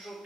rzut